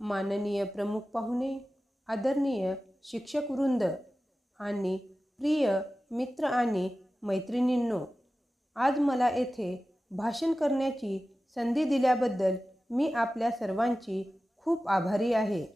माननीय प्रमुख पाहुणे आदरणीय शिक्षक वृंद आणि प्रिय मित्र आणि मैत्रिणींनो आज मला येथे भाषण करण्याची संधी दिल्याबद्दल मी आपल्या सर्वांची खूप आभारी आहे.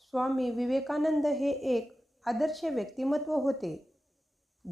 स्वामी विवेकानंद हे एक आदर्श व्यक्तिमत्व होते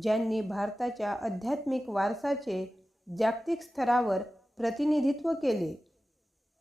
ज्यांनी भारताच्या आध्यात्मिक वारसाचे जागतिक स्तरावर प्रतिनिधित्व केले.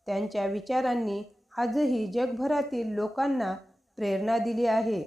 त्यांच्या विचारांनी आजही जगभरातील लोकांना प्रेरणा दिली आहे.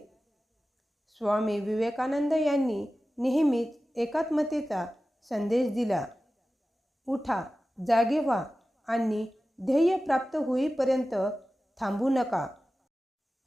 स्वामी विवेकानंद यांनी नेहमीच एकात्मतेचा संदेश दिला. उठा जागे व्हा आणि ध्येय प्राप्त होईपर्यंत थांबू नका.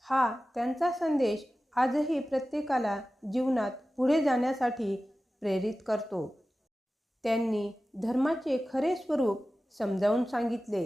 हा त्यांचा संदेश आजही प्रत्येकाला जीवनात पुढे जाण्यासाठी प्रेरित करतो. त्यांनी धर्माचे खरे स्वरूप समजावून सांगितले.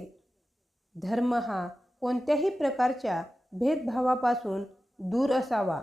धर्म हा कोणत्याही प्रकारच्या भेदभावापासून दूर असावा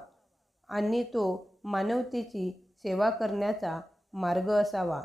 आणि तो मानवतेची सेवा करण्याचा मार्ग असावा.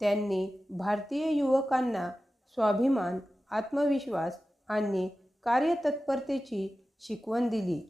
त्यांनी भारतीय युवकांना स्वाभिमान आत्मविश्वास आणि कार्यतत्परतेची शिकवण दिली.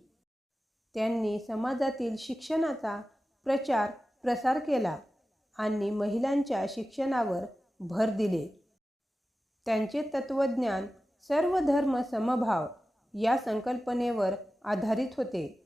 त्यांनी समाजातील शिक्षणाचा प्रचार प्रसार केला आणि महिलांच्या शिक्षणावर भर दिले. त्यांचे तत्त्वज्ञान सर्व धर्म समभाव या संकल्पनेवर आधारित होते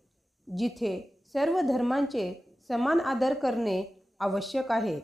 जिथे सर्व धर्मांचे समान आदर करणे आवश्यक आहे.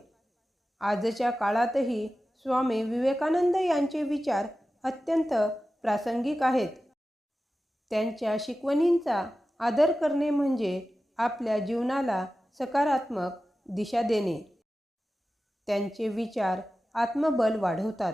आजच्या काळातही स्वामी विवेकानंद यांचे विचार अत्यंत प्रासंगिक आहेत. त्यांच्या शिकवणींचा आदर करणे म्हणजे आपल्या जीवनाला सकारात्मक दिशा देणे. त्यांचे विचार आत्मबल वाढवतात.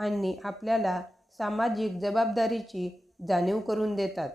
आणि आपल्याला सामाजिक जबाबदारीची जाणीव करून देतात.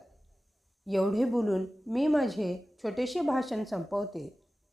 एवढे बोलून मी माझे छोटेसे भाषण संपवते.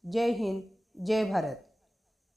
जय हिंद जय भारत.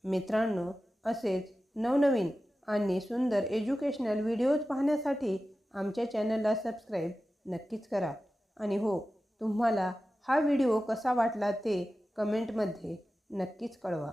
मित्रांनो असेच नवनवीन आणि सुंदर एज्युकेशनल व्हिडिओज पाहण्यासाठी आमच्या चॅनलला सबस्क्राईब नक्कीच करा. आणि हो तुम्हाला हा व्हिडिओ कसा वाटला ते कमेंटमध्ये नक्कीच कळवा.